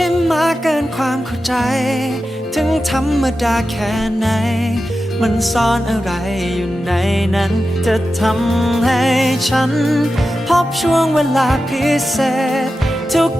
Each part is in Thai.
ที่มาเกินความเข้าใจ ถึงธรรมดาแค่ไหน มันซ่อนอะไรอยู่ในนั้น จะทำให้ฉัน พบช่วงเวลาพิเศษ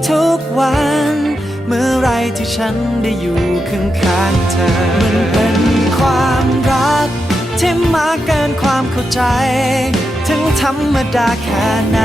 ทุกๆวัน เมื่อไรที่ฉันได้อยู่ข้างๆเธอ มันเป็นความรัก ที่มากเกินความเข้าใจ ถึงธรรมดาแค่ไหน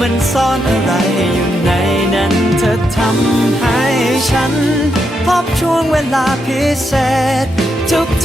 มันซ่อนอะไรอยู่ในนั้นเธอ ทำให้ฉัน พบช่วงเวลาพิเศษ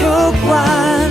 ทุกๆวัน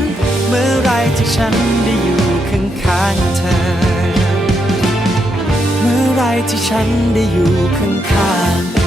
เมื่อไรที่ฉันได้อยู่ข้างๆเธอ เมื่อไรที่ฉันได้อยู่ข้างๆ